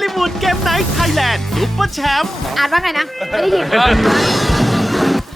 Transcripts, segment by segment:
ลลีวูดเกมไนท์ไทยแลนด์ซุปเปอร์แชมป์อ่านว่าไงนะ ไม่ได้ยิน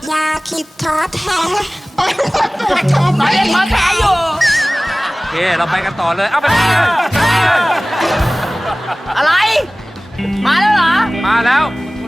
อย่าคิดท้อแท้ตอนนี้มาแพ้อยู่โอเค เราไปกันต่อเลย เอาไปเลยอะไร มาแล้วเหรอ มาแล้ว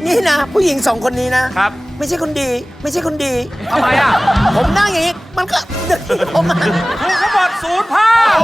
นี่นะ ผู้หญิงสองคนนี้นะครับ ไม่ใช่คนดี ไม่ใช่คนดีทำไมอะ ผมนั่งอย่างนี้ มันก็เดินผมมาถูกขบฏศูนย์ภาพ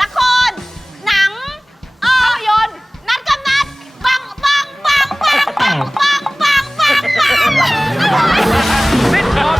ละครหังบังบังบังบังบังซิทคอม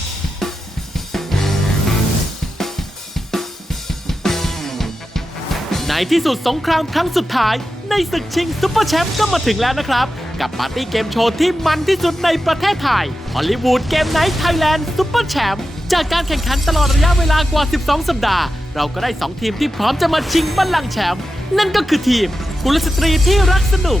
ในที่สุดสงครามครั้งสุดท้าย ในศึกชิงซุปเปอร์แชมป์ก็มาถึงแล้วนะครับ กับปาร์ตี้เกมโชว์ที่มันที่สุดในประเทศไทยฮอลลีวูดเกมไนท์ไทยแลนด์ซุปเปอร์แชมป์จากการแข่งขันตลอดระยะเวลากว่า 12 สัปดาห์ เราก็ได้ 2 ทีมที่พร้อมจะมาชิงบัลลังก์แชมป์นั่นก็คือทีม กุลสตรีที่รักสนุก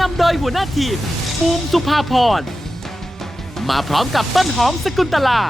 นำโดยหัวหน้าทีมปูมสุภาพร มาพร้อมกับต้นหอมสกุลตลา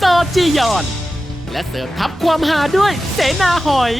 ซอจียอน และเสริมทัพความหาด้วยเสนาหอย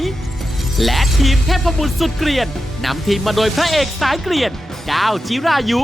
และทีมเทพบุตรสุดเกรียนนำทีมมาโดยพระเอกสายเกรียนก้าวจิรายุ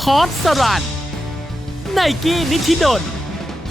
พอสสรันไนกี้นิธิดล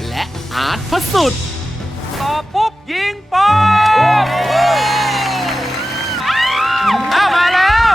และอาร์ตพสุดต่อปุ๊บ ยิงป๊บ อามาแล้ว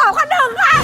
ตอบคนหนึ่งค่ะ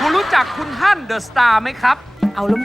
คุณรู้จักคุณฮั่นเดอะสตาร์ไหมครับ เอาแล้ว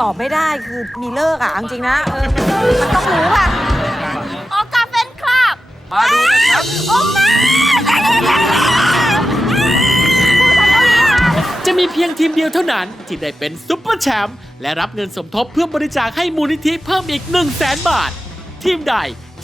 ตอบไม่ได้คือมีเลิกอะเอาจริงนะเออมันต้องรู้ป่ะ ออกกาเฟนคลับ มาดูกันครับ โอ้มาจะมีเพียงทีมเดียวเท่านั้น ที่ได้เป็นซุปเปอร์แชมป์และรับเงินสมทบเพื่อบริจาคให้มูลนิธิเพิ่มอีก 1 0 0 0 0แสนบาท ทีมใด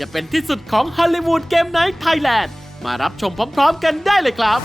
จะเป็นที่สุดของฮอลลีวูดเกมไนท์ไทยแลนด์มารับชมพร้อมๆกันได้เลยครับ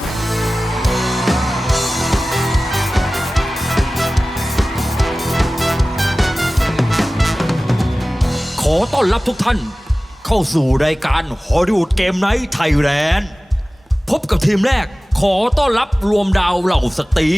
ขอต้อนรับทุกท่านเข้าสู่รายการฮอลลีวูดเกมไนท์ไทยแลนด์พบกับทีมแรกขอต้อนรับรวมดาวเหล่าสตรี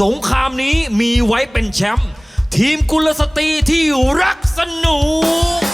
สงครามนี้มีไว้เป็นแชมป์ทีมกุลสตรีที่รักสนุก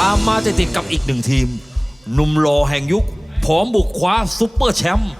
ตามมาติดๆกับอีกหนึ่งทีมหนุ่มรอแห่งยุคพร้อมบุกคว้าซุปเปอร์แชมป์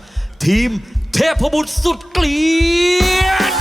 ทีมเทพบุตรสุดเกลียด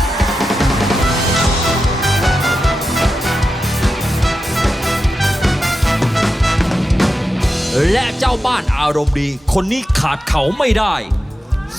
และเจ้าบ้านอารมณ์ดี คนนี้ขาดเขาไม่ได้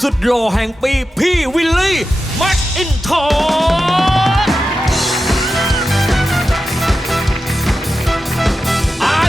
สุดหล่อแห่งปีพี่วิลลี่ แม็กอินทอร์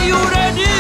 Are you ready?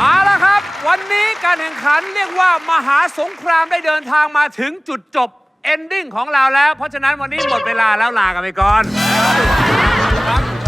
มาแล้วครับ วันนี้การแข่งขันเรียกว่ามหาสงครามได้เดินทางมาถึงจุดจบ ending ของเราแล้ว เพราะฉะนั้นวันนี้หมดเวลาแล้วลากันไปก่อน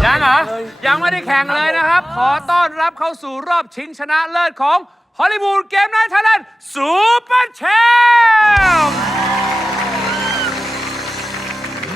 ยังเหรอ ยังไม่ได้แข่งเลยนะครับ ขอต้อนรับเข้าสู่รอบชิงชนะเลิศของฮอลลีวูดเกมไนท์ไทยแลนด์ซูเปอร์แชมป์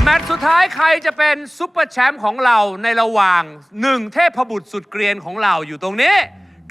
แมตช์สุดท้ายใครจะเป็นซุปเปอร์แชมป์ของเราในระหว่าง 1 เทพบุตรสุดเกรียนของเราอยู่ตรงนี้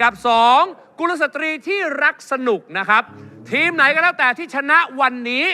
กับ 2 กุลสตรีที่รักสนุกนะครับ ทีมไหนก็แล้วแต่ที่ชนะวันนี้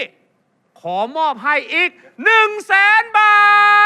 ขอมอบให้อีก 1 0 0 0 0แสนบา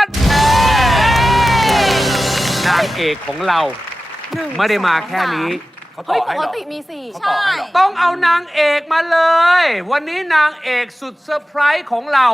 ท นางเอกของเราไม่ได้มาแค่นี้ เฮ้ยปกติมีสี่ใช่ต้องเอานางเอกมาเลย วันนี้นางเอกสุดเซอร์ไพรส์ของเรา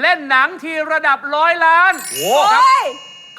เล่นหนังทีระดับร้อยล้านครับ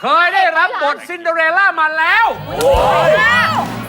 เคยได้รับบทซินเดอเรลล่ามาแล้ว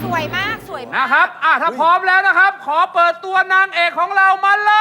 สวยมากสวยมาก นะครับ อะ ถ้าพร้อมแล้วนะครับ ขอเปิดตัวนางเอกของเรามาเล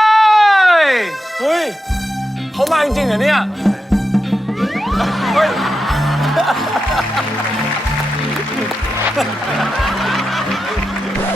ย เฮ้ยเขามาจริงๆเหรอเนี่ย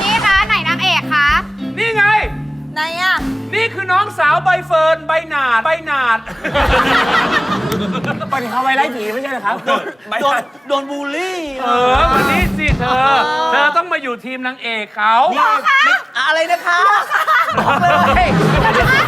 นี่คะไหนนางเอกคะนี่ไง ไหนอะนี่คือน้องสาวใบเฟิร์นใบหนาดใบหนาดไปถึงเขาไปไล่ผีไม่ใช่เหรอครับโดนโดนโดนบูลลี่เออวันนี้สิเธอ เธอต้องมาอยู่ทีมนางเอกเขาอะไรนะคะบอกเลย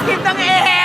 ทีมนางเอกทำไมทำ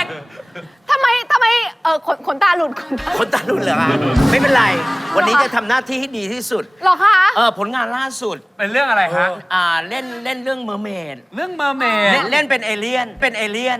ไม เออขนขนตาหลุดขนตาคนตาดุนเหรอคะไม่เป็นไร วันนี้จะทำหน้าที่ให้ดีที่สุด เหรอคะ เออผลงานล่าสุดเป็นเรื่องอะไรฮะ อ่าเล่นเล่นเรื่องเมอร์เมดเรื่องเมอร์เมดเล่นเล่นเป็นเอเลี่ยน เป็นเอเลี่ยน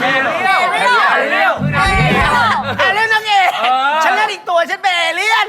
เอเรียลเอเรียลเอเลี่ยนนางเอกฉันเล่นอีกตัวฉันเป็นเอเลี่ยน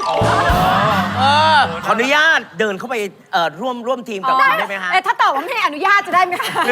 เออขออนุญาตเดินเข้าไปเอ่อร่วมร่วมทีมกับคุณได้ไหมฮะ เอ้ยถ้าตอบว่าไม่ให้อนุญาตจะได้ไหมคะ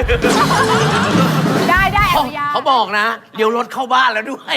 ได้ได้อเขานุญาตเขาบอกนะ เดี๋ยวรถเข้าบ้านแล้วด้วย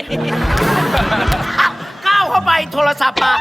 ก้าวเข้าไปโทรศัพท์มา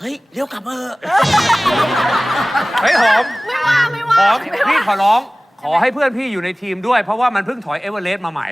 เฮ้ยเดี๋ยวกลับมาเถอะเฮ้ยหอมไม่ว่าไม่ว่าหอมไม่ว่าพี่ขอร้อง ขอให้เพื่อนพี่อยู่ในทีมด้วย เพราะว่ามันเพิ่งถอยเอเวอเรสต์มาใหม่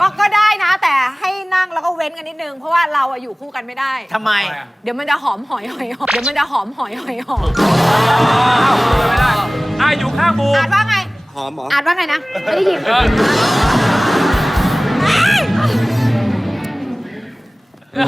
ก็ก็ได้นะ แต่ให้นั่งแล้วก็เว้นกันนิดนึง เพราะว่าเราอะอยู่คู่กันไม่ได้ ทำไม เดี๋ยวมันจะหอมหอยหอยหอมเดี๋ยวมันจะหอมหอยหอยหอมไม่ได้อะอยู่ข้างบูมอ่านว่าไง หอมเหรออ่านว่าไงนะ ไม่ได้ยินเออ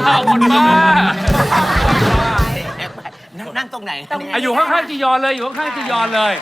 เอาคนบ้านั่งนั่งตรงไหนอะอยู่ข้างๆจียอนเลยอยู่ข้างๆจียอนเลย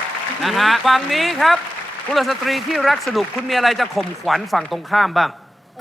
นะฮะฝั่งนี้ครับกุลสตรีที่รักสนุกคุณมีอะไรจะข่มขวัญฝั่งตรงข้ามบ้าง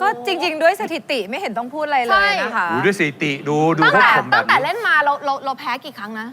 ก็จริง ๆ ด้วยสถิติไม่เห็นต้องพูดอะไรเลยนะคะ ดูด้วยสถิติดูดูตั้งเขาแต่ข่มแบตั้บงแต่นี้ เล่นมาเราเราเราแพ้กี่ครั้งนะ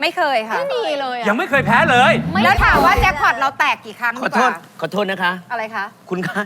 ไม่เคยค่ะ ไม่มีเลยอะยังไม่เคยแพ้เลยไม่แล้วถามว่าแจ็คพอตเราแตกกี่ครั้งขอดีโทกษว่าขอโทษนะคะ อะไรคะ คุณคะ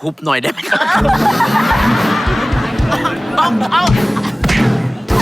หุบหน่อยได้ไหมคะเอาเอา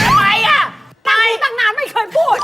ทำไมอะตายตั้งนานไม่เคยพูด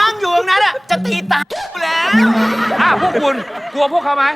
นั่งอยู่ตรงนั้นอะจะตีตาแล้ว อะพวกคุณกลัวพวกเขาไหม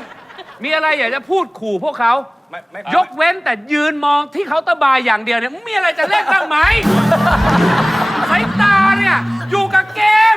มีอะไรอยากจะพูดขู่พวกเขา ยกเว้นแต่ยืนมองที่เขาน์เตะบาร์อย่างเดียวเนี่ยมีอะไรจะเล่นบ้างไหมสายตาเนี่ยอยู่กับเกม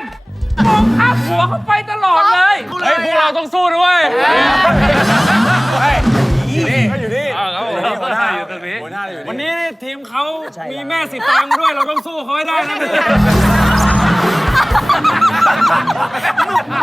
มองข้ามหัวเขาไปตลอดเลยเฮ้ยพวกเราต้องสู้ด้วยนี่ก็อยู่นี่หัวหน้าอยู่ตรงนี้วันนี้ทีมเขามีแม่สีตางด้วยเราต้องสู้เขาให้ได้นะพี่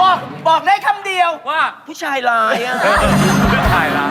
บอกบอกได้คำเดียวว่าผู้ชายลายอะใช่แล้ว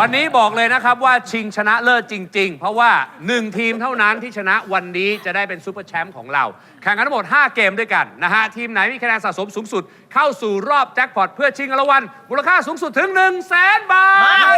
วันนี้บอกเลยนะครับว่าชิงชนะเลิศจริง ๆ เพราะว่า 1 ทีมเท่านั้นที่ชนะวันนี้จะได้เป็นซูเปอร์แชมป์ของเรา แข่งกันทั้งหมด 5 เกมด้วยกันนะฮะ ทีมไหนมีคะแนนสะสมสูงสุด เข้าสู่รอบแจ็คพอตเพื่อชิงรางวัลมูลค่าสูงสุดถึง 1 0 0 0 0แสนบาท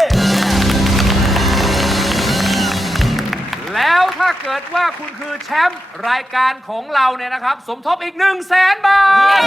แล้วถ้าเกิดว่าคุณคือแชมป์รายการของเราเนี่ยนะครับ สมทบอีก 1 0 0 0 0แสนบาท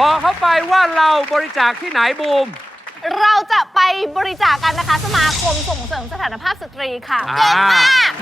บอกเขาไปว่าเราบริจาคที่ไหนบูม เราจะไปบริจาคกันนะคะ สมาคมส่งเสริมสถานภาพสตรีค่ะ อ่า เก่งมาก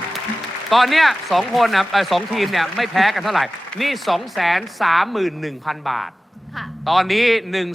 ตอนเนี้ยสองคนนะเอ่อสองทีมเนี่ยไม่แพ้กันเท่าไหร่ นี่ 2 3 1 0 0 0 บาท ค่ะตอนนี้ 1 1 0 0 0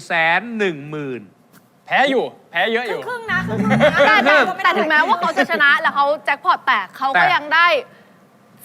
0 แพ้อยู่ แพ้เยอะอยู่ ครึ่งนะครึ่งแต่นะแต่แต่ถึงแม้ว่าเขาจะชนะแล้วเขาแจ็คพอตแตกเขาแต่ก็ยังได้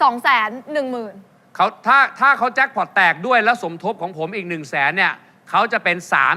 สองแสนหนึ่งหมื่นเขาถ้าถ้าเขาแจ็คพอตแตกด้วยแล้วสมทบของผมอีก 1 0 0 0 0แสนเนี่ย เขาจะเป็น 3 1 0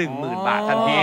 0 0 0 บาททันที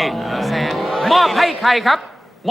มอบให้ใครครับ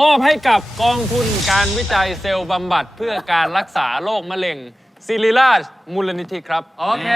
มอบให้กับกองทุนการวิจัยเซลล์บำบัดเพื่อการรักษาโรคมะเร็งซิริราชมูลนิธิครับ โอเค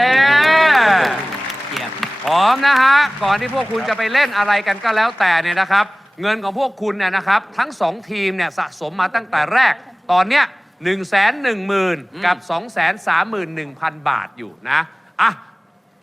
พร้อมนะฮะ ก่อนที่พวกคุณจะไปเล่นอะไรกันก็แล้วแต่เนี่ยนะครับ เงินของพวกคุณเนี่ยนะครับ ทั้ง 2 ทีมเนี่ยสะสมมาตั้งแต่แรก ตอนเนี้ย1 1 0 0 0 0 กับ 2 3 1 0 0 0 บาทอยู่นะ อะ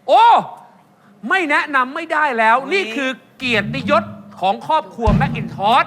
โอ้ ไม่แนะนำไม่ได้แล้ว นี่คือเกียรติยศของครอบครัวแมคอินทอส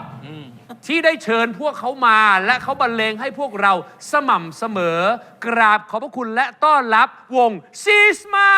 ที่ได้เชิญพวกเขามา และเขาบรรเลงให้พวกเราสม่ำเสมอ กราบขอบพระคุณและต้อนรับวงซีสมา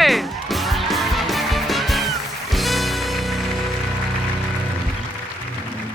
ย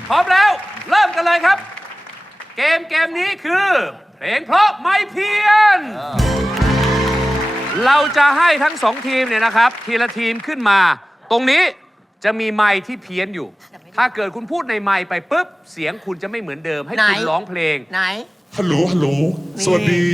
พร้อมแล้ว เริ่มกันเลยครับ เกมเกมนี้คือ เพลงเพราะไม่เพี้ยน เราจะให้ทั้งสองทีมเนี่ยนะครับ ทีละทีมขึ้นมา ตรงนี้จะมีไมค์ที่เพี้ยนอยู่ ถ้าเกิดคุณพูดในไมค์ไปปุ๊บ เสียงคุณจะไม่เหมือนเดิม ให้คุณไหนร้องเพลง ไหน ฮัลโหล ฮัลโหล สวัสดี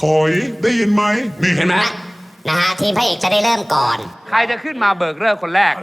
คอยได้ยินไหมนี่เห็นไหมนะฮะทีมพระเอกจะได้เริ่มก่อน ใครจะขึ้นมาเบิกเริ่มคนแรก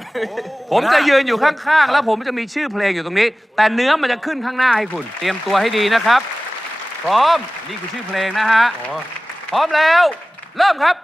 ผมจะยืนอยู่ข้างๆ แล้วผมจะมีชื่อเพลงอยู่ตรงนี้ แต่เนื้อมันจะขึ้นข้างหน้าให้คุณ เตรียมตัวให้ดีนะครับ พร้อม นี่คือชื่อเพลงนะฮะ พร้อมแล้ว เริ่มครับ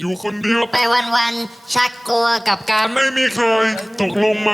อยู่คนเดียวไปวันๆชักกลัวกับการไม่มีใคร ตกลงไหม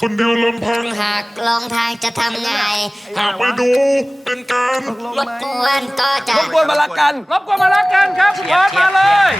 คนเดียวลำพังหากลงทางจะทำไงหากไปดู เป็นการรบกวนก็จะรบกวนมารักกันรบกวนมารักกันครับคุณพอสมาเลย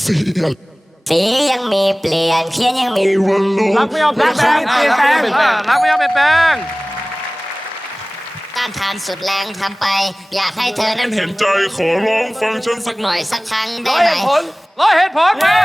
เสียสียังมีเปลี่ยนเขียนยังมีวันโลรักกไม่ยอมเปลี่ยนแปลงอะรักไม่ยอมเปลี่ยนแปลงานทานสุดแรงทำไป อยากให้เธอนั้นเห็นใจขอร้องฟังฉันสักหน่อยสักครั้งได้ไหมร้อยเหตุผลมา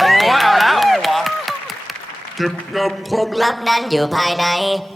โอ้ยเอาแล้วเก็บงำความลัลับบนั้นอยู่ภายใน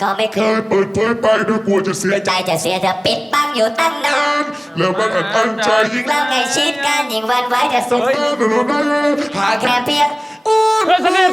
ก็ไม่เคยเปิดเผยไปด้วยกลัวจะเสียใจใจจะเสียเธอปิดบังอยู่ตั้งนานแล้วมันอัดอั้นใจยิ่งแล้วไงชิดกันยิ่งหวันไหว้จะสุดเออเดี๋ยวเราได้เลยหาแค่เพียงเพื่อนสนิท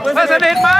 เพื่อนสนิทมา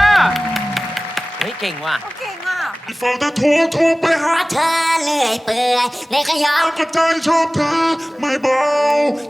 เฮ้ยเก่งว่ะเก่งอะฟัง เธอโทรโทรไปหาเธอเลื่อยเปื่อยในขยอมกระใจชอบเธอไม่เบา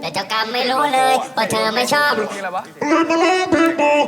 แต่เจ้ากรรมไม่รู้เลยว่าเธอไม่ชอบเลยมาร้องเพลงบอก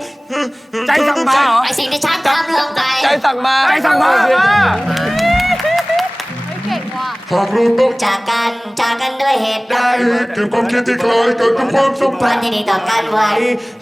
ใจสั่งมาเหรอ ไอสิ่งที่ฉันทำลงไป ใจสั่งมา ใจสั่งมามาเก่งว่ะหากเราต้องจากกันจากกันด้วยเหตุใดได้เก็บความคิดที่คล้ายกันกับความสัมพัวันนธ์ที่ดีต่อกันไว้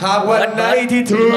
หากวันไหนที่เธอ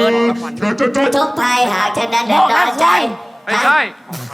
เธอจะต้องทุกภัยหากเธอนั้นเดือดร้อนใจ ไม่ใช่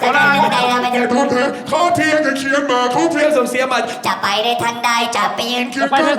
จะได้เรื่องใดทำให้เธอย่าอโทษเธอเขาเพียงแค่เขียนมาเขาเพียงส่งเสียมาจะไปในทางใดจะไปยืนเคียงข้างเธอ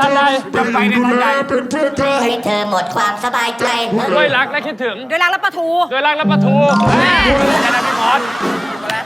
เป็นดูแลเป็นเพื่อนเธอให้เธอหมดความสบายใจด้วยรักและคิดถึงด้วยรักและปลาทูด้วยรักและปะทู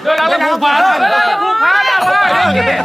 ด้วยรักและผูกพันเวลาผูกพันอะว่าอย่างนี้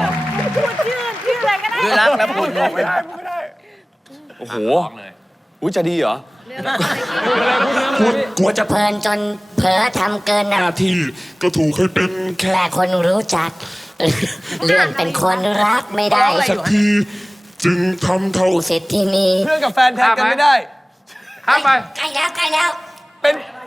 พูดชื่อชื่ออะไรก็ได้ด้วยรักและพูดงงโอ้โหอุ้ยจะดีเหรอกลัวจะเพลินจนเผลอทำเกินหนะ น้าที่ก็ถูกให้เป็นแค่แค่คนรู้จัก เลื่อนเป็นคนรักไม่ได้สักทีจึงทำเท่าสิทธิ์ที่มีเพื่อนกับแฟนแทนกันไม่ได้ข้ามไป ใกล้แล้วใกล้แล้ว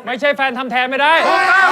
ไม่ใช่แฟนทำแทนไม่ได้ข้า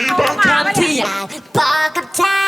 มมาคุณอาร์ตเขามาปะที่เนี่ยอยากบอกกับเธอ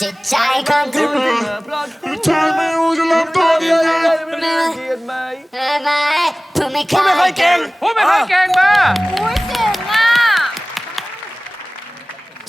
จิตใจของคุณเธอไม่รู้จะเริ่มต้นยังไงเออไหมพูดไม่ค่ไม่ค่อยเก่งพูดไม่ค่อยเก่งมาอุ้ยเก่งอะ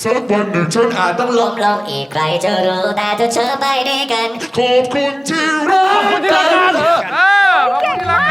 สักวันหนึ่งฉันอาจต้องล้มลงอีกใครจะรู้แต่ถ้าเธอไม่ได้กันขอบคุณที่รักกันเออขอบคุณที่รักกัน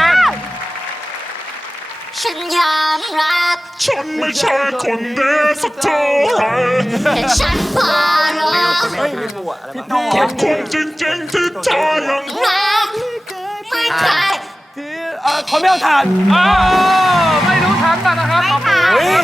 ฉันยอมรับฉันไม่ใช่คนดีสักเท่าไหร่แต่ฉันพอรู้ขอบคุณจริงๆที่เธอยังรักไม่เคยคนไม่เอาทานอ้าวไม่รู้ทันป่ะนะครับขอบคุณ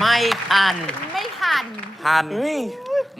ไม่ทัน ไม่ทัน ทัน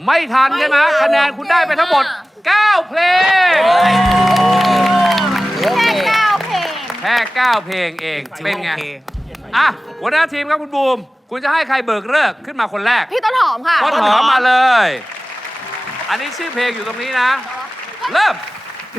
ไม่ทันใช่ไหมคะแนนคุณได้ไปทั้งหมด 9 เพลง แค่เก้าเพลง แค่ 9 เพลงเอง เป็นไง อะหัวหน้าทีมครับคุณบูม คุณจะให้ใครเบิกเลิกขึ้นมาคนแรกพี่ต้นหอมค่ะ ต้นหอมมาเลย อันนี้ชื่อเพลงอยู่ตรงนี้นะ เริ่ม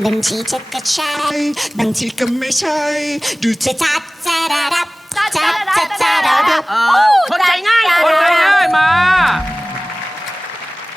บางทีจะกระชายบางทีก็ไม่ใช่ ดูจะจัดจะระดับจัดจัดจัจัดดจัจะดระดับเออคนใจง่ายคนใจง่ายมา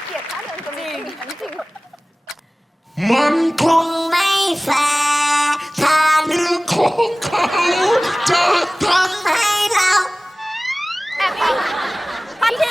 เกลียดท่าเดินจริงจริงมันคคงงไม่แฟร์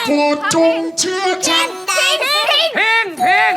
โปรดจงเชื่อฉัฉันนได้ไหมพิงพิง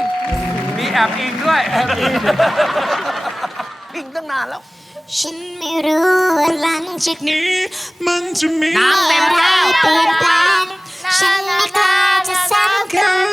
มีแอบอิงด้วยพิงตั้งนานแล้ว ฉันไม่รู้ว่าหลังจากนี้ มันจะมีน้ำเต็มแก้วเปลี่ยนแปลงฉันไม่กล้าจะสำคัญ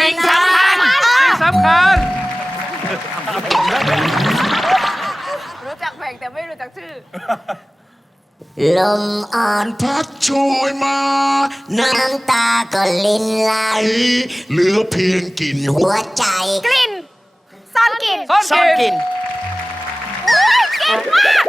สิ่งสำคัญสิ่งสำคัญรู้จักเพลงแต่ไม่รู้จักชื่อ ลมอ่อนพัดโชยมา น้ำตาก็ลินไหลเหลือเพียงกลิ่นหัวหัวใจ กลิ่นซ่อนกลิ่นซ่อนซ่อนกิกินนอุ๊ยเก่งมาก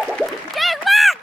เก่งมาก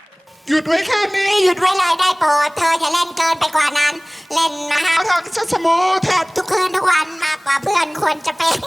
หยุดไว้แค่นี้หยุดไว้เลยได้โปรดเธออย่าเล่นเกินไปกว่านั้น เล่นมาหาทางสัสมอแทบทุกคืนทุกวันมากกว่าเพื่อนควรจะเป็น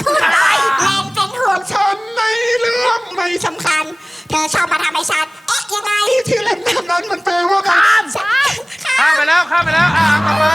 คุณเล่นเป็นห่วงฉันในเรื่องไม่สำคัญ เธอชอบมาทำให้ฉันามไปแล้วข้ามไปแล้วอ่านต่อไป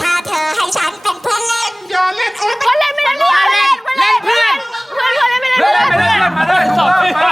ถ้าเธอให้ฉันเป็นเพื่อนเล่นอย่าเล่นโอ๊ยเพื่อนเล่นไม่ได้เพื่อนเล่นเล่นเพื่อนเพื่อนเพื่อนเล่นไม่ได้เพื่เพื่ออนนเล่นไปเล่นเพื่อนมาได้ถูกต้องไป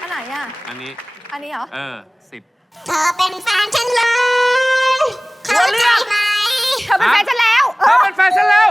อันไหนอะอันนี้อันนี้เหรอเออสิบเธอเป็นแฟนฉันแล้วเข้าใจไหมเธอเป็นแฟนฉันแล้วเธอเป็นแฟนฉันแล้ว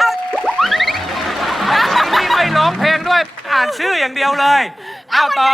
ไอ้นี่ไม่ร้องเพลงด้วยอ่านชื่ออย่างเดียวเลยเอาต่อ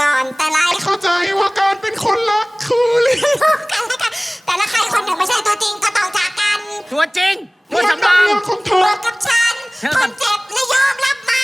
ก่อน แต่หลายเข้าใจว่าการเป็นคนรักคู่เรื่นงขอกันและกัน แต่ละใครคนหนึ่งไม่ใช่ตัวจริงก็ต้องจากกันตัวจริงตัวสำรองของเธอกับฉันคนเจ็บและยอมรับมา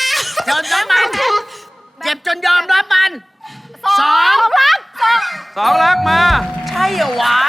จนยอมรับมันเจ็บจนยอมรับมันสองรักสองรักมา ใช่เหรอวะ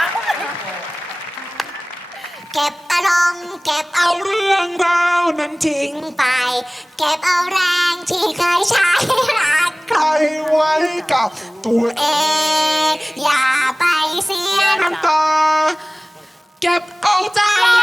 เก็บอารมณ์เก็บเอาเรื่องราวนั้นทิ้งไป เก็บเอาแรงที่เคยใช้รักคร ไว้กับตัวเอง อย่าไปเสียน้ำตา เก็บเอาใจ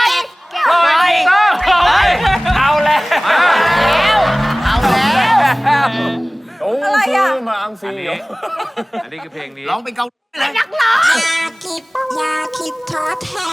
เก็บปล่อยต้องปล่อยเอาแล้ว เอาแล้วโอ้อะไรอะซื้มาอังซีอันนี้อันนี้คือเพลงนี้ร้องเป็นเกาหลีเลยอย่าคิดอย่าคิดท้อแท้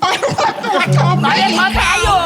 ไปว่าตัวชอบตอนนี้ท้อแท้อยู่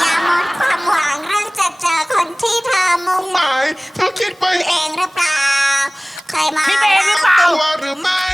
อย่าหมดความหวังเรื่องจะเจอคนที่เธอมุ่งหมายเธอคิดไปเองหรือเปล่า เคยมาคิดเองหรือเปล่า ตัวหรือไม่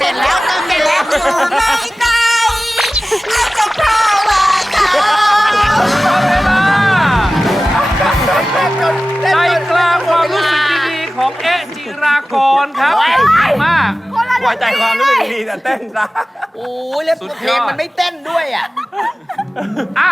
เห็นแล้วเห็นแล้วรู้ไม่ได้อาจจะเพราะว่าเขาเวลาใจกลางความรู้สึกดีๆของเอ๊ะจิรากรครับมากไว้ใจความรู้สึกดีแต่เต้นซะ โอ้ยแล้วสุดยอด เพลงมันไม่เต้นด้วยอะ อะ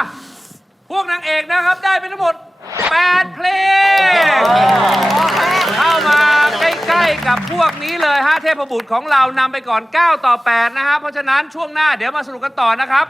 พวกนางเอกนะครับ ได้ไปทั้งหมด 8 เพลง เข้ามาใกล้ๆกับพวกนี้เลยฮะเทพบุตรของเรานำไปก่อน 9 ต่อ 8 นะฮะ เพราะฉะนั้นช่วงหน้าเดี๋ยวมาสนุกกันต่อนะครับ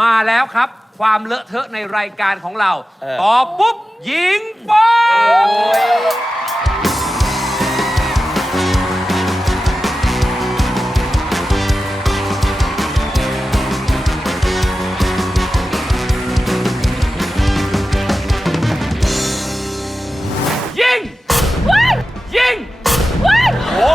มาแล้วครับความเลอะเทอะในรายการของเราเออตอบปุ๊บ ยิงป๊บ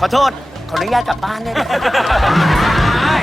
ขอโทษ ขออนุญาตกลับบ้านได้ไหมได้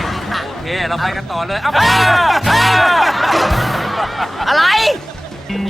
โอเค เราไปกันต่อเลยเอาไปอะไร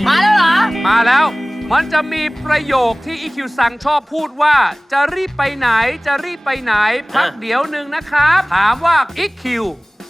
มาแล้วเหรอ มาแล้ว มันจะมีประโยคที่อีคิวซังชอบพูดว่า จะรีบไปไหนจะรีบไปไหน พักเดี๋ยวหนึ่งนะครับ ถามว่าอีคิว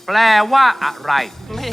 แปลว่าอะไรเปลี่ย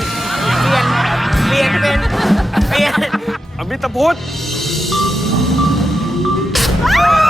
นเปลี่ยนเป็นเปลี่ยนอมิตพุทธเ